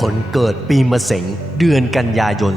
คนเกิดปีมะเสงเดือนกันยายน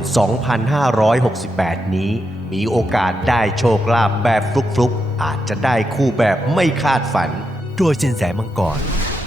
2568 นี้ มีโอกาสได้โชคลาภแบบฟลุกๆ อาจจะได้คู่แบบไม่คาดฝัน โดยสินแสมังกร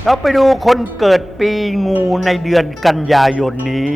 เราไปดูคนเกิดปีงูในเดือนกันยายนนี้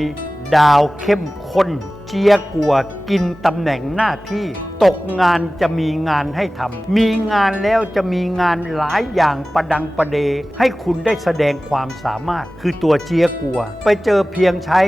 ดาวเข้มข้น เจียกัวกินตำแหน่งหน้าที่ ตกงานจะมีงานให้ทำมีงานแล้วจะมีงานหลายอย่างประดังประเด ให้คุณได้แสดงความสามารถ คือตัวเจียกัว ไปเจอเพียงใช้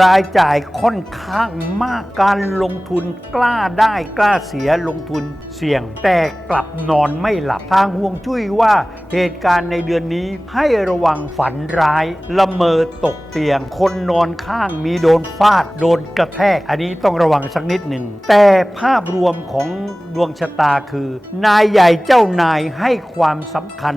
รายจ่ายค่อนข้างมากการลงทุนกล้าได้กล้าเสียลงทุนเสี่ยง แต่กลับนอนไม่หลับทางห่วงจุ้ยว่าเหตุการณ์ในเดือนนี้ให้ระวังฝันร้าย ละเมอตกเตียง คนนอนข้างมีโดนฟาด โดนกระแทก อันนี้ต้องระวังสักนิดหนึ่ง แต่ภาพรวมของดวงชะตาคือ นายใหญ่เจ้านายให้ความสำคัญ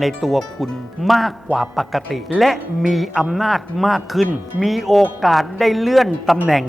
ในตัวคุณมากกว่าปกติ และมีอำนาจมากขึ้น มีโอกาสได้เลื่อนตำแหน่ง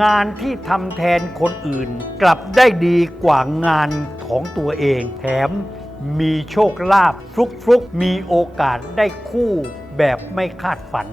งานที่ทำแทนคนอื่น กลับได้ดีกว่างานของตัวเอง แถมมีโชคลาภฟลุกๆ มีโอกาสได้คู่แบบไม่คาดฝัน